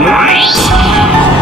Nice!